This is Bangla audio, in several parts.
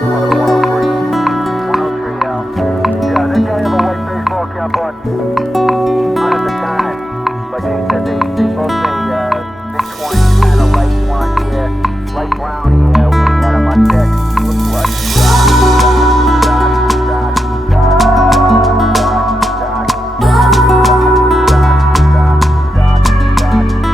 103 out. Yeah, they guy have a white baseball cap on.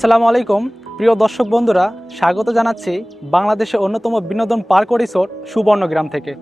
আসসালামু আলাইকুম। প্রিয় দর্শক বন্ধুরা, স্বাগত জানাচ্ছি বাংলাদেশের অন্যতম বিনোদন পার্ক ও রিসোর্ট সুবর্ণগ্রাম থেকে।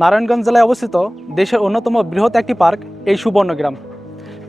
নারায়ণগঞ্জ জেলায় অবস্থিত দেশের অন্যতম বৃহৎ একটি পার্ক, এই সুবর্ণগ্রাম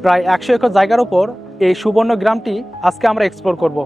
প্রায় একশো একর জায়গার ওপর এই সুবর্ণগ্রামটি আজকে আমরা এক্সপ্লোর করব।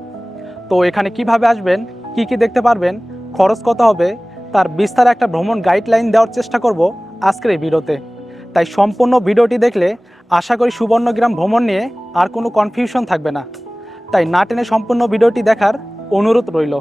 তো এখানে কীভাবে আসবেন, কি কি দেখতে পারবেন, খরচ কত হবে, তার বিস্তার একটা ভ্রমণ গাইডলাইন দেওয়ার চেষ্টা করব আজকের এই ভিডিওতে। তাই সম্পূর্ণ ভিডিওটি দেখলে আশা করি সুবর্ণগ্রাম ভ্রমণ নিয়ে আর কোনো কনফিউশন থাকবে না। তাই না টেনে সম্পূর্ণ ভিডিওটি দেখার অনুরোধ রইল।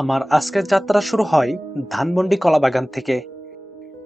আমার আজকের যাত্রা শুরু হয় ধানমন্ডি কলাবাগান থেকে।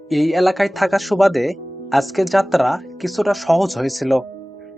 এই এলাকায় থাকার সুবাদে আজকের যাত্রা কিছুটা সহজ হয়েছিল।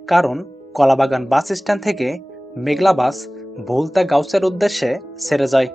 কারণ কলাবাগান বাস স্ট্যান্ড থেকে মেঘলা বাস ভুলতা গাউসের উদ্দেশ্যে সেরে যায়।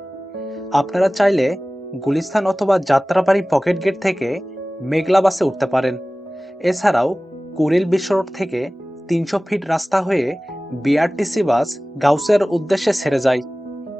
আপনারা চাইলে গুলিস্তান অথবা যাত্রাবাড়ি পকেট গেট থেকে মেঘলা বাসে উঠতে পারেন। এছাড়াও কুড়িল বিশ্ব রোড থেকে তিনশো ফিট রাস্তা হয়ে বিআরটিসি বাস গাউসের উদ্দেশ্যে ছেড়ে যায়।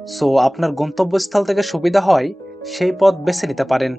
সো আপনার গন্তব্যস্থল থেকে সুবিধা হয়, সেই পথ বেছে নিতে পারেন।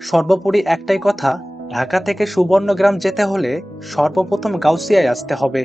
সর্বোপরি একটাই কথা, ঢাকা থেকে সুবর্ণগ্রাম যেতে হলে সর্বপ্রথম গাউসিয়ায় আসতে হবে।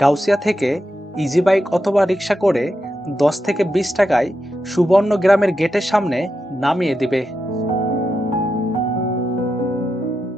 গাউসিয়া থেকে ইজি বাইক অথবা রিক্সা করে দশ থেকে বিশ টাকায় সুবর্ণ গ্রামের গেটের সামনে নামিয়ে দিবে।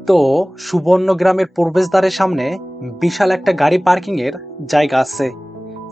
তো সুবর্ণ গ্রামের প্রবেশদ্বারের সামনে বিশাল একটা গাড়ি পার্কিং এর জায়গা আছে।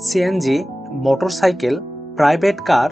CNG motorcycle, private car,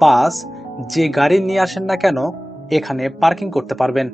bus, যে গাড়ি নিয়ে আসেন না কেন, এখানে পার্কিং করতে পারবেন।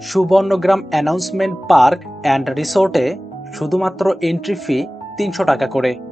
সুবর্ণগ্রাম অ্যানাউন্সমেন্ট পার্ক অ্যান্ড রিসোর্টে শুধুমাত্র এন্ট্রি ফি তিনশো টাকা করে।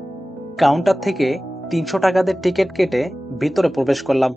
কাউন্টার থেকে তিনশো টাকাদের টিকিট কেটে ভিতরে প্রবেশ করলাম।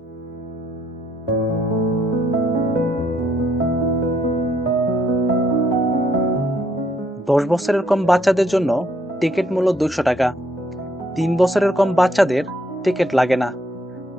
দশ বছরের কম বাচ্চাদের জন্য টিকিট মূল্য দুইশো টাকা। তিন বছরের কম বাচ্চাদের টিকিট লাগে না।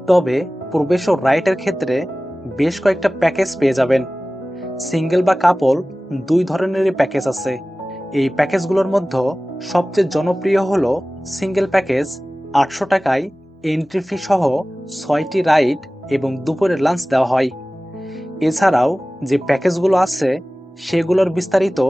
তবে প্রবেশ ও রাইটের ক্ষেত্রে বেশ কয়েকটা প্যাকেজ পেয়ে যাবেন। সিঙ্গেল বা কাপল দুই ধরনেরই প্যাকেজ আছে। এই প্যাকেজগুলোর মধ্যে সবচেয়ে জনপ্রিয় হল সিঙ্গেল প্যাকেজ আটশো টাকায় এন্ট্রি ফি সহ ছয়টি রাইড এবং দুপুরের লাঞ্চ দেওয়া হয়। এছাড়াও যে প্যাকেজগুলো আছে, সেগুলোর বিস্তারিত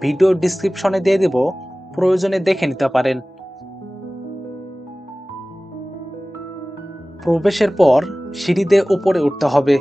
ভিডিও ডিসক্রিপশনে দিয়ে দেব, প্রয়োজনে দেখে নিতে পারেন। প্রবেশের পর সিঁড়ি দিয়ে উপরে উঠতে হবে।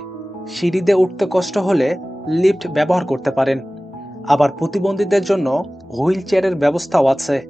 সিঁড়ি দিয়ে উঠতে কষ্ট হলে লিফট ব্যবহার করতে পারেন। আবার প্রতিবন্ধীদের জন্য হুইল চেয়ারের ব্যবস্থাও আছে।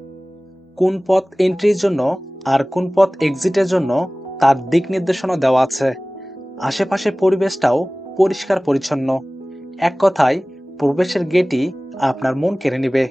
কোন পথ এন্ট্রির জন্য আর কোন পথ এক্সিটের জন্য তার দিক নির্দেশনা দেওয়া আছে। আশেপাশে পরিবেশটাও পরিষ্কার পরিচ্ছন্ন। এক কথায়, প্রবেশের গেটই আপনার মন কেড়ে নেবে।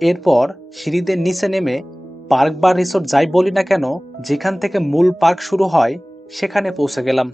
এরপর সিঁড়িদের নিচে নেমে পার্ক বা রিসোর্ট যাই বলি না কেন, যেখান থেকে মূল পার্ক শুরু হয়, সেখানে পৌঁছে গেলাম।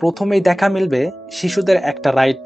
প্রথমেই দেখা মিলবে শিশুদের একটা রাইড,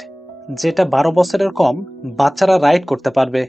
যেটা বারো বছরের কম বাচ্চারা রাইড করতে পারবে।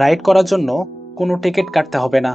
রাইড করার জন্য কোনো টিকিট কাটতে হবে না,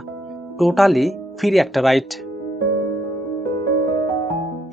টোটালি ফ্রি একটা রাইড।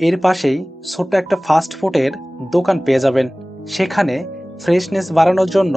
এর পাশেই ছোট্ট একটা ফাস্ট ফুডের দোকান পেয়ে যাবেন। সেখানে ফ্রেশনেস বাড়ানোর জন্য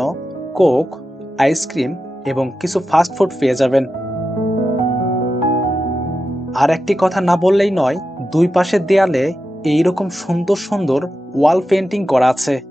কোক, আইসক্রিম এবং কিছু ফাস্ট ফুড পেয়ে যাবেন। আর একটি কথা না বললেই নয়, দুই পাশের দেয়ালে এইরকম সুন্দর সুন্দর ওয়াল পেন্টিং করা আছে,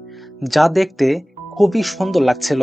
যা দেখতে খুবই সুন্দর লাগছিল।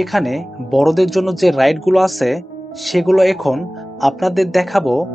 এখানে বড়দের জন্য যে রাইডগুলো আছে, সেগুলো এখন আপনাদের দেখাবো।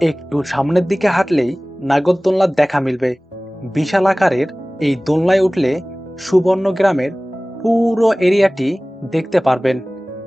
একটু সামনের দিকে হাঁটলেই নাগরদোলনার দেখা মিলবে। বিশাল আকারের এই দোলনায় উঠলে সুবর্ণ গ্রামের পুরো এরিয়াটি দেখতে পারবেন।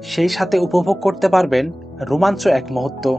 সেই সাথে উপভোগ করতে পারবেন রোমাঞ্চ এক মুহূর্ত।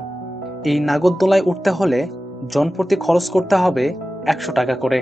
এই নাগরদোলায় উঠতে হলে জনপ্রতি খরচ করতে হবে একশো টাকা করে।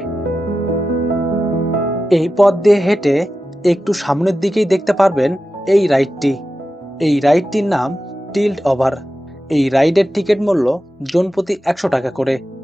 এই পথ দিয়ে হেঁটে একটু সামনের দিকেই দেখতে পারবেন এই রাইডটি। এই রাইডটির নাম টিল্ড ওভার। এই রাইডের টিকিট মূল্য জনপ্রতি একশো টাকা করে।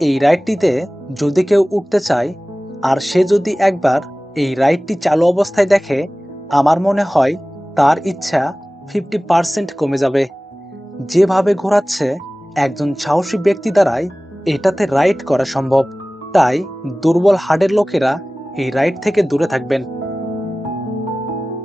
এই রাইডটিতে যদি কেউ উঠতে চায়, আর সে যদি একবার এই রাইডটি চালু অবস্থায় দেখে, আমার মনে হয় তার ইচ্ছা ফিফটি পার্সেন্ট কমে যাবে। যেভাবে ঘোরাচ্ছে, একজন সাহসী ব্যক্তি দ্বারাই এটাতে রাইড করা সম্ভব। তাই দুর্বল হার্টের লোকেরা এই রাইড থেকে দূরে থাকবেন।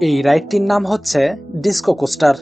এই রাইডটির নাম হচ্ছে ডিস্কো কোস্টার।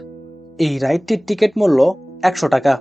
এই রাইডটির টিকিট মূল্য একশো টাকা।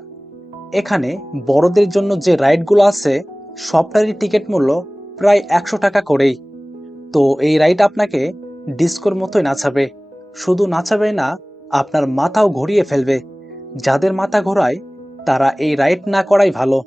এখানে বড়দের জন্য যে রাইডগুলো আছে, সবটারই টিকিট মূল্য প্রায় একশো টাকা করেই। তো এই রাইড আপনাকে ডিস্কোর মতোই নাচাবে। শুধু নাচাবে না, আপনার মাথাও ঘুরিয়ে ফেলবে। যাদের মাথা ঘোরায়, তারা এই রাইড না করাই ভালো।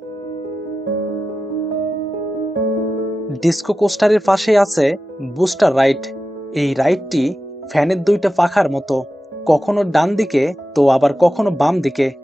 ডিস্কো কোস্টারের পাশে আছে বুস্টার রাইড। এই রাইডটি ফ্যানের দুইটা পাখার মতো। কখনো ডান দিকে, তো আবার কখনো বাম দিকে।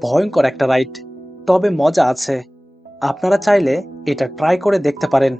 ভয়ঙ্কর একটা রাইড। তবে মজা আছে। আপনারা চাইলে এটা ট্রাই করে দেখতে পারেন।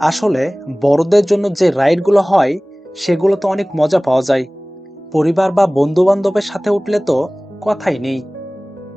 আসলে বড়দের জন্য যে রাইডগুলো হয়, সেগুলো তো অনেক মজা পাওয়া যায়। পরিবার বা বন্ধু বান্ধবের সাথে উঠলে তো কথাই নেই।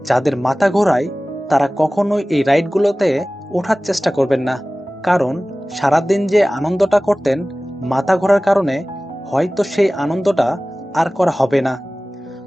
যাদের মাথা ঘোরায়, তারা কখনোই এই রাইডগুলোতে ওঠার চেষ্টা করবেন না। কারণ সারাদিন যে আনন্দটা করতেন, মাথা ঘোরার কারণে হয়তো সেই আনন্দটা আর করা হবে না।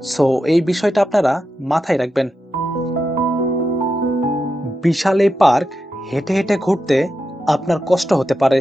সো এই বিষয়টা আপনারা মাথায় রাখবেন। বিশাল এই পার্ক হেঁটে হেঁটে ঘুরতে আপনার কষ্ট হতে পারে।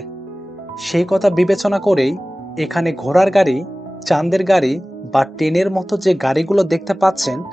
সেই কথা বিবেচনা করেই এখানে ঘোড়ার গাড়ি, চাঁদের গাড়ি বা ট্রেনের মতো যে গাড়িগুলো দেখতে পাচ্ছেন,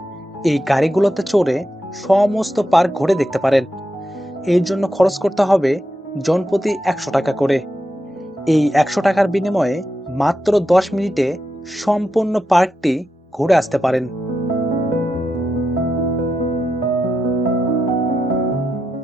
এই গাড়িগুলোতে চড়ে সমস্ত পার্ক ঘুরে দেখতে পারেন। এর জন্য খরচ করতে হবে জনপ্রতি একশো টাকা করে। এই একশো টাকার বিনিময়ে মাত্র দশ মিনিটে সম্পূর্ণ পার্কটি ঘুরে আসতে পারেন।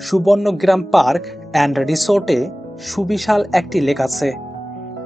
সুবর্ণগ্রাম পার্ক অ্যান্ড রিসোর্টে সুবিশাল একটি লেক আছে।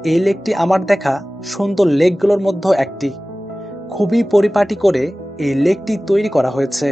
এই লেকটি আমার দেখা সুন্দর লেকগুলোর মধ্যে একটি। খুবই পরিপাটি করে এই লেকটি তৈরি করা হয়েছে।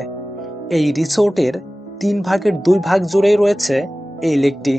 এই রিসোর্টের তিন ভাগের দুই ভাগ জুড়েই রয়েছে এই লেকটি।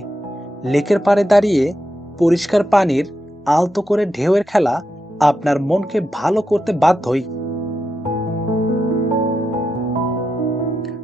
লেকের পাড়ে দাঁড়িয়ে পরিষ্কার পানির আলতো করে ঢেউয়ের খেলা আপনার মনকে ভালো করতে বাধ্যই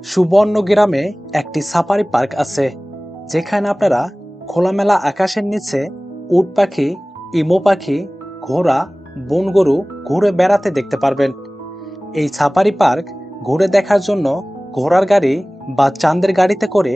সুবর্ণ গ্রামে একটি সাফারি পার্ক আছে, যেখানে আপনারা খোলামেলা আকাশের নিচে উট পাখি, ইমো পাখি, ঘোড়া, বনগরু ঘুরে বেড়াতে দেখতে পারবেন। এই সাফারি পার্ক ঘুরে দেখার জন্য ঘোড়ার গাড়ি বা চাঁদের গাড়িতে করে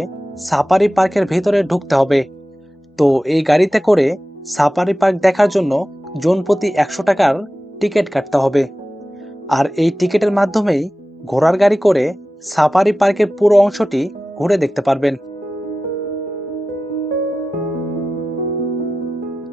সাফারি পার্কের ভিতরে ঢুকতে হবে। তো এই গাড়িতে করে সাফারি পার্ক দেখার জন্য জনপ্রতি একশো টাকার টিকিট কাটতে হবে। আর এই টিকিটের মাধ্যমেই ঘোড়ার গাড়ি করে সাফারি পার্কের পুরো অংশটি ঘুরে দেখতে পারবেন।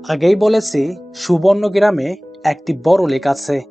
আগেই বলেছি সুবর্ণ গ্রামে একটি বড় লেক আছে।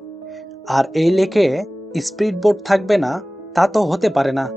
আর এই লেকে স্পিড বোট থাকবে না, তা তো হতে পারে না।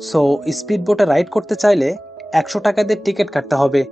সো, স্পিড বোটে রাইড করতে চাইলে একশো টাকা দিয়ে টিকিট কাটতে হবে।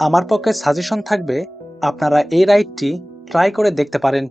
আমার পক্ষে সাজেশন থাকবে, আপনারা এই রাইডটি ট্রাই করে দেখতে পারেন।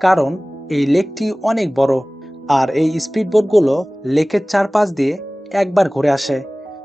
কারণ এই লেকটি অনেক বড়। আর এই স্পিড বোটগুলো লেকের চারপাশ দিয়ে একবার ঘুরে আসে।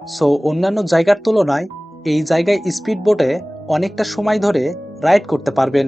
সো অন্যান্য জায়গার তুলনায় এই জায়গায় স্পিড বোটে অনেকটা সময় ধরে রাইড করতে পারবেন।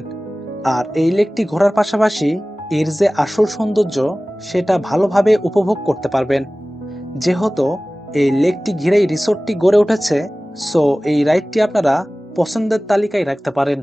আর এই লেকটি ঘোরার পাশাপাশি এর যে আসল সৌন্দর্য, সেটা ভালোভাবে উপভোগ করতে পারবেন। যেহেতু এই লেকটি ঘিরেই রিসোর্টটি গড়ে উঠেছে সো এই রাইডটি আপনারা পছন্দের তালিকায় রাখতে পারেন।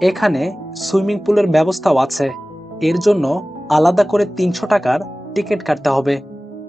এখানে সুইমিং পুলের ব্যবস্থাও আছে। এর জন্য আলাদা করে তিনশো টাকার টিকিট কাটতে হবে।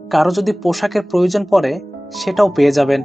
কারও যদি পোশাকের প্রয়োজন পড়ে, সেটাও পেয়ে যাবেন।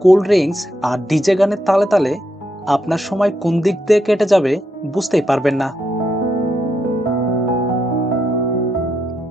কোল্ড ড্রিঙ্কস আর ডিজে গানের তালে তালে আপনার সময় কোন দিক দিয়ে কেটে যাবে বুঝতেই পারবেন না।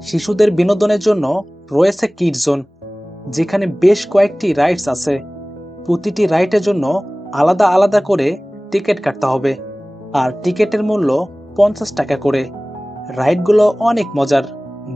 শিশুদের বিনোদনের জন্য রয়েছে কিড জোন, যেখানে বেশ কয়েকটি রাইডস আছে। প্রতিটি রাইডের জন্য আলাদা আলাদা করে টিকিট কাটতে হবে। আর টিকিটের মূল্য পঞ্চাশ টাকা করে। রাইডগুলো অনেক মজার।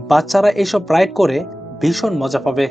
বাচ্চারা এসব রাইড করে ভীষণ মজা পাবে।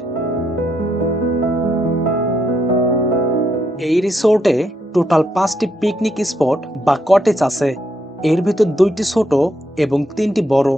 এই রিসোর্টে টোটাল পাঁচটি পিকনিক স্পট বা কটেজ আছে। এর ভিতর দুইটি ছোট এবং তিনটি বড়।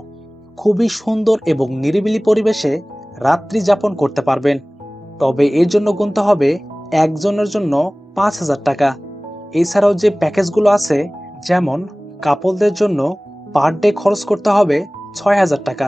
খুবই সুন্দর এবং নিরিবিলি পরিবেশে রাত্রি যাপন করতে পারবেন। তবে এর জন্য গুনতে হবে একজনের জন্য পাঁচ হাজার টাকা। এছাড়াও যে প্যাকেজগুলো আছে যেমন কাপলদের জন্য পার ডে খরচ করতে হবে ছয় হাজার টাকা।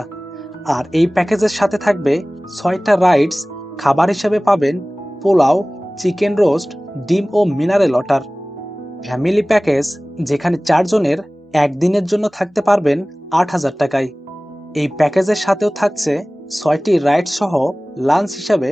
আর এই প্যাকেজের সাথে থাকবে ছয়টা রাইডস, খাবার হিসেবে পাবেন পোলাও, চিকেন রোস্ট, ডিম ও মিনারেল ওয়াটার ফ্যামিলি প্যাকেজ, যেখানে চারজনের একদিনের জন্য থাকতে পারবেন আট হাজার টাকায়। এই প্যাকেজের সাথেও থাকছে ছয়টি রাইড সহ লাঞ্চ হিসাবে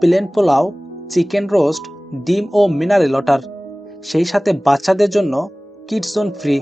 প্লেন পোলাও, চিকেন রোস্ট, ডিম ও মিনারেল ওয়াটার সেই সাথে বাচ্চাদের জন্য কিডস জোন ফ্রি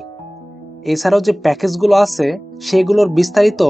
এছাড়াও যে প্যাকেজগুলো আছে, সেগুলোর বিস্তারিত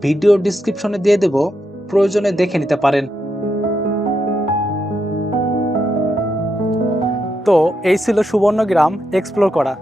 ভিডিও ডিসক্রিপশনে দিয়ে দেব। প্রয়োজনে দেখে নিতে পারেন। তো এই ছিল সুবর্ণগ্রাম এক্সপ্লোর করা।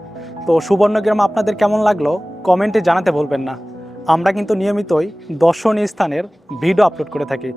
তো সুবর্ণগ্রাম আপনাদের কেমন লাগল? কমেন্টে জানাতে বলবেন না। আমরা কিন্তু নিয়মিতই দর্শনীয় স্থানের ভিডিও আপলোড করে থাকি।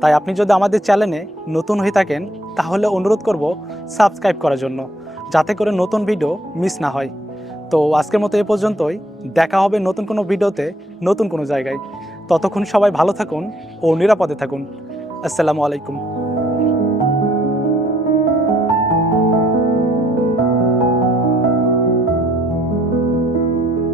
তাই আপনি যদি আমাদের চ্যানেলে নতুন হয়ে থাকেন, তাহলে অনুরোধ করব সাবস্ক্রাইব করার জন্য। যাতে করে নতুন ভিডিও মিস না হয়। তো আজকের মতো এ পর্যন্তই। দেখা হবে নতুন কোনো ভিডিওতে নতুন কোনো জায়গায়। ততক্ষণ সবাই ভালো থাকুন ও নিরাপদে থাকুন। আসসালামু আলাইকুম।